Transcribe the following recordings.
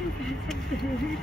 You got some.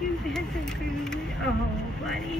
You some. Oh, buddy.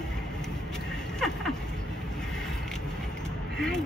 Hi.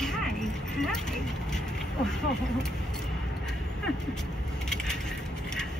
Hi. Hi. Oh.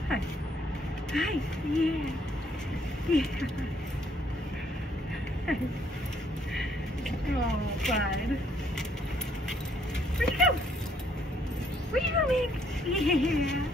Hi. Hi. Yeah. Yeah. Oh, bud. Where'd you go? Where you going? Yeah.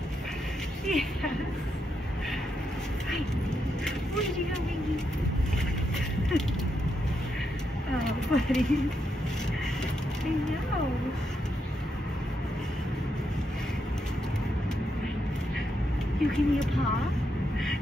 Yes. Hi. Where did you go, oh, buddy. I know. You give me a paw?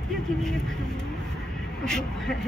You give me a paw? Oh, what?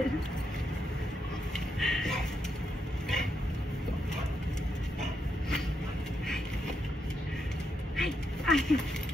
Hi. Hi.